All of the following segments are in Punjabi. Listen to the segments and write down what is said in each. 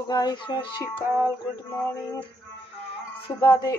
ਹੈਲੋ ਗਾਇਸ ਸਤਿ ਸ਼੍ਰੀ ਅਕਾਲ ਗੁੱਡ ਮਾਰਨਿੰਗ ਸਵੇਰ ਦੇ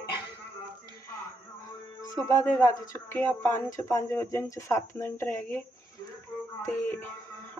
ਸਵੇਰ ਦੇ ਵੱਜ ਚੁੱਕੇ ਆ 5 5 ਵਜਣ ਚ 7 ਮਿੰਟ ਰਹਿ ਗਏ ਤੇ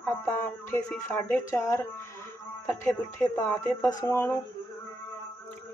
ਆਪਾਂ ਉੱਠੇ ਸੀ 4:30 ਪੱਠੇ ਪੁੱਠੇ ਪਾ ਤੇ ਪਸ਼ੂਆਂ ਨੂੰ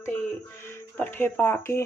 ਤੇ ਪੱਠੇ ਪਾ ਕੇ,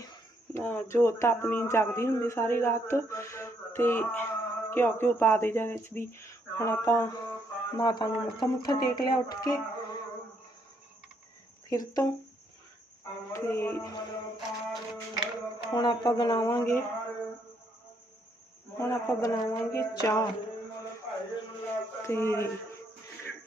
ਅਹ ਜੋਤ ਆਪਣੀ ਜਗਦੀ ਹੁੰਦੀ ਸਾਰੀ ਰਾਤ ਤੇ ਘਿਓ ਘਿਓ ਪਾ ਦੇ ਜਾਂ ਵਿੱਚ ਦੀ। ਹੁਣ ਆਪਾਂ ਮਾਤਾ ਨੂੰ ਮੱਥਾ ਮੁੱਥਾ ਟੇਕ ਲਿਆ ਉੱਠ ਕੇ। ਫਿਰ ਤੋਂ ਤੇ ਹੁਣ ਆਪਾਂ ਬਣਾਵਾਂਗੇ, ਹੁਣ ਆਪਾਂ ਬਣਾਵਾਂਗੇ ਚਾਹ। ਤੇ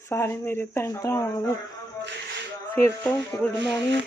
ਸਾਰੇ ਮੇਰੇ ਭੈਣ ਭਰਾਵਾਂ ਨੂੰ ਫਿਰ ਤੋਂ ਗੁੱਡ ਮਾਰਨਿੰਗ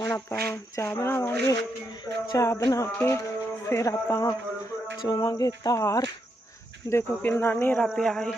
ਹੁਣ ਆਪਾਂ ਚਾਹ ਬਣਾਵਾਂਗੇ। ਚਾਹ ਬਣਾ ਕੇ ਫਿਰ ਆਪਾਂ ਚੋਵਾਂਗੇ ਧਾਰ। ਦੇਖੋ ਕਿੰਨਾ ਹਨੇਰਾ ਪਿਆ ਹੈ।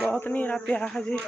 ਬਹੁਤ ਹਨੇਰਾ ਪਿਆ ਹਜੇ।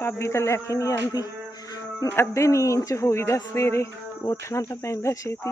ਚਾਬੀ ਤਾਂ ਲੈ ਕੇ ਨਹੀਂ ਆਂਦੀ ਅੱਧੇ ਨੀਂਦ ਚ ਹੋਈਦਾ ਸਵੇਰੇ। ਉੱਠਣਾ ਤਾਂ ਪੈਂਦਾ ਛੇਤੀ,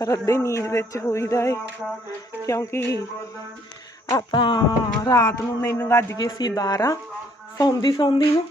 ਪਰ ਅੱਧੇ ਨੀਂਦ ਵਿੱਚ ਹੋਈਦਾ ਏ। ਕਿਉਂਕਿ ਆਪਾਂ ਰਾਤ ਨੂੰ ਮੈਨੂੰ ਵੱਜ ਗਏ ਸੀ 12 ਸੌਂਦੀ ਸੌਂਦੀ ਨੂੰ।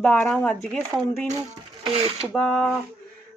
12 ਵੱਜ ਗਏ ਸੌਂਦੀ ਨੂੰ। ਤੇ ਸਵੇਰ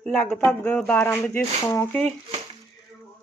ਲਗਭਗ 12 ਵਜੇ ਸੌਂ ਕੇ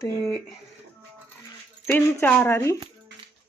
ਤੇ ਤਿੰਨ ਚਾਰ ਵਾਰੀ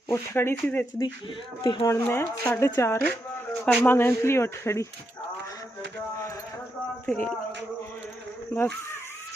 ਉੱਠ ਖੜੀ ਸੀ ਵਿੱਚ ਦੀ ਤੇ ਹੁਣ ਮੈਂ 4:30 ਪਰਮਾਨੈਂਟਲੀ ਉੱਠ ਖੜੀ। ਤੇ ਬਸ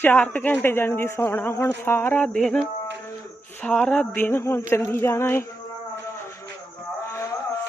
4 ਘੰਟੇ ਜਾਣੀ ਦੀ ਸੌਣਾ, ਹੁਣ ਸਾਰਾ ਦਿਨ ਸਾਰਾ ਦਿਨ ਹੁਣ ਚੱਲੀ ਜਾਣਾ ਏ।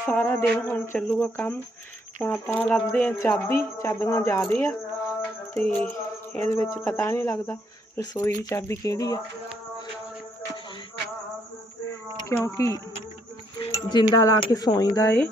ਸਾਰਾ ਦਿਨ ਹੁਣ ਚੱਲੂਗਾ ਕੰਮ। ਹੁਣ ਆਪਾਂ ਲੱਭਦੇ ਆ ਚਾਬੀ, ਚਾਬੀਆਂ ਜ਼ਿਆਦੇ ਆ ਤੇ ਇਹਦੇ ਵਿੱਚ ਪਤਾ ਨਹੀਂ ਲੱਗਦਾ ਰਸੋਈ ਦੀ ਚਾਬੀ ਕਿਹੜੀ ਆ। ਕਿਉਂਕਿ ਜਿੰਦਾ ਲਾ ਕੇ ਸੌਂਈਦਾ ਏ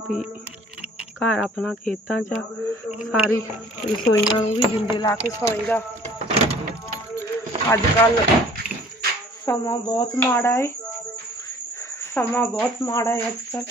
ਵੀ ਘਰ ਆਪਣਾ ਖੇਤਾਂ 'ਚ ਆ। ਸਾਰੀ ਰਸੋਈਆਂ ਨੂੰ ਵੀ ਜਿੰਦੇ ਲਾ ਕੇ ਸੌਂਈਦਾ ਅੱਜ ਕੱਲ ਸਮਾਂ ਬਹੁਤ ਮਾੜਾ ਏ ਸਮਾਂ ਬਹੁਤ ਮਾੜਾ ਹੈ ਅੱਜ ਕੱਲ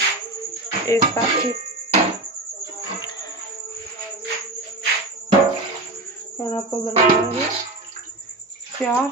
ਇਸ ਕਰਕੇ ਹੁਣ ਆਪਾਂ ਬਣਾਵਾਂਗੇ ਚਾਹ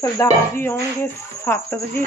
ਸਰਦਾਰ ਜੀ ਆਉਣਗੇ 7 ਵਜੇ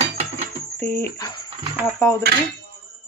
ਤੇ ਆਪਾਂ ਉਧਰ ਵੀ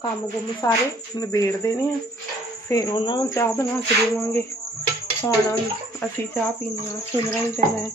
ਕੰਮ ਗੁੰਮ ਸਾਰੇ ਨਿਬੇੜ ਦੇਣੇ ਆ। ਫਿਰ ਉਹਨਾਂ ਨੂੰ ਚਾਹ ਬਣਾ ਕੇ ਦੇਵਾਂਗੇ। ਹੁਣ ਅਸੀਂ ਚਾਹ ਪੀਣੀ ਆ ਸਿਮਰਨ ਤੇ ਮੈਂ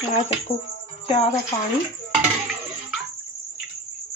ਚਾਹ ਚੱਕੋ, ਚਾਹ ਦਾ ਪਾਣੀ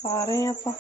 ਪਾ ਰਹੇ ਹਾਂ ਆਪਾਂ।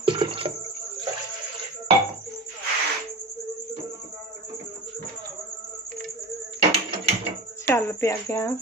ਚੱਲ ਪਿਆ ਗੈਸ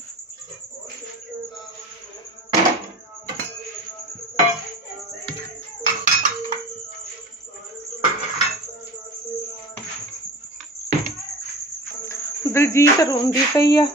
ਦਲਜੀਤ ਰੋਂਦੀ ਪਈ ਆ।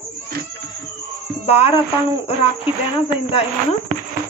ਬਾਹਰ ਆਪਾਂ ਨੂੰ ਰਾਖੀ ਦੇਣਾ ਪੈਂਦਾ ਹੈ ਹਨਾ,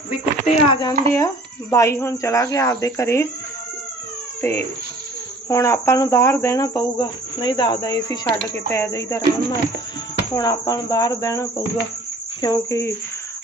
ਵੀ ਕੁੱਤੇ ਆ ਜਾਂਦੇ ਆ, ਬਾਈ ਹੁਣ ਚਲਾ ਗਿਆ ਆਪਦੇ ਘਰੇ ਤੇ ਹੁਣ ਆਪਾਂ ਨੂੰ ਬਾਹਰ ਦੇਣਾ ਪਊਗਾ, ਨਹੀਂ ਤਾਂ ਆਪਦਾ ਏਸੀ ਛੱਡ ਕੇ ਪੈ ਜਾਈਦਾ ਆਰਾਮ ਨਾਲ। ਹੁਣ ਆਪਾਂ ਨੂੰ ਬਾਹਰ ਬਹਿਣਾ ਪਊਗਾ, ਕਿਉਂਕਿ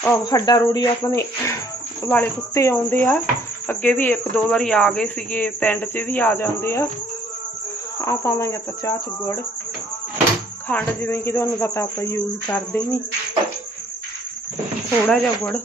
ਉਹ ਹੱਡਾ ਰੋੜੀ ਆਪਣੇ ਵਾਲੇ ਕੁੱਤੇ ਆਉਂਦੇ ਆ। ਅੱਗੇ ਵੀ ਇੱਕ ਦੋ ਵਾਰੀ ਆ ਗਏ ਸੀਗੇ, ਪਿੰਡ 'ਚ ਵੀ ਆ ਜਾਂਦੇ ਆ। ਆ ਪਾਵਾਂਗੇ ਆਪਾਂ ਚਾਹ 'ਚ ਗੁੜ। ਖੰਡ ਜਿਵੇਂ ਕਿ ਤੁਹਾਨੂੰ ਪਤਾ ਆਪਾਂ ਯੂਜ਼ ਕਰਦੇ ਨਹੀਂ ਥੋੜਾ ਜਿਹਾ ਗੁੜ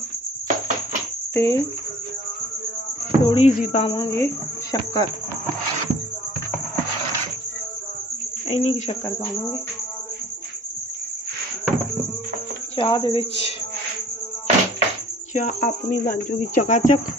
ਤੇ ਥੋੜੀ ਜਿਹੀ ਪਾਵਾਂਗੇ ਸ਼ੱਕਰ। ਇੰਨੀ ਕੁ ਸ਼ੱਕਰ ਪਾਵਾਂਗੇ। ਚਾਹ ਦੇ ਵਿੱਚ ਚਾਹ ਆਪਣੀ ਬਣ ਜੂਗੀ ਚਕਾ ਚਕਾਚਕ।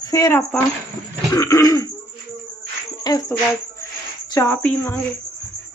ਫਿਰ ਆਪਾਂ ਇਸ ਤੋਂ ਬਾਅਦ ਚਾਹ ਪੀਵਾਂਗੇ।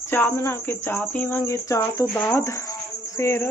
ਚਾਹ ਬਣਾ ਕੇ ਚਾਹ ਪੀਵਾਂਗੇ। ਚਾਹ ਤੋਂ ਬਾਅਦ ਫਿਰ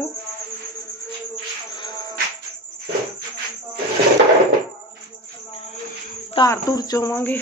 ਧਾਰ ਧੁਰ ਚੋਵਾਂਗੇ।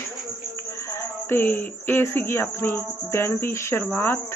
ਤੇ ਇਹ ਸੀਗੀ ਆਪਣੀ ਦਿਨ ਦੀ ਸ਼ੁਰੂਆਤ।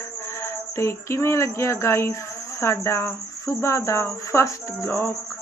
ਤੇ ਕਿਵੇਂ ਲੱਗਿਆ ਗਾਈਸ ਸਾਡਾ ਸਵੇਰ ਦਾ ਫਸਟ ਵਲੌਗ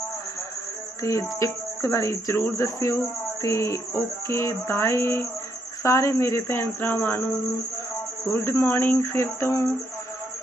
ਤੇ ਇੱਕ ਵਾਰੀ ਜ਼ਰੂਰ ਦੱਸਿਓ। ਤੇ ਓਕੇ ਬਾਏ ਸਾਰੇ ਮੇਰੇ ਭੈਣ ਭਰਾਵਾਂ ਨੂੰ ਗੁੱਡ ਮਾਰਨਿੰਗ ਫਿਰ ਤੋਂ।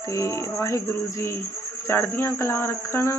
ਤੇ ਵਾਹਿਗੁਰੂ ਜੀ ਚੜ੍ਹਦੀਆਂ ਕਲਾਂ ਰੱਖਣ।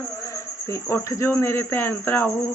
ਤੇ ਉੱਠ ਜੋ ਮੇਰੇ ਭੈਣ ਭਰਾਵੋ।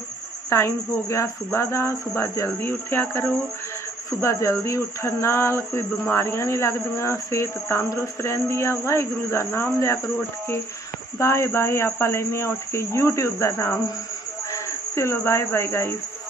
ਟਾਈਮ ਹੋ ਗਿਆ ਸਵੇਰ ਦਾ। ਸਵੇਰ ਜਲਦੀ ਉੱਠਿਆ ਕਰੋ। ਸਵੇਰ ਜਲਦੀ ਉੱਠਣ ਨਾਲ ਕੋਈ ਬਿਮਾਰੀਆਂ ਨਹੀਂ ਲੱਗਦੀਆਂ, ਸਿਹਤ ਤੰਦਰੁਸਤ ਰਹਿੰਦੀ ਆ। ਵਾਹਿਗੁਰੂ ਦਾ ਨਾਮ ਲਿਆ ਕਰੋ ਉੱਠ ਕੇ। ਬਾਏ ਬਾਏ ਆਪਾਂ ਲੈਨੇ ਆ ਉੱਠ ਕੇ YouTube ਦਾ ਨਾਮ। ਚਲੋ ਬਾਏ ਬਾਏ ਗਾਇਸ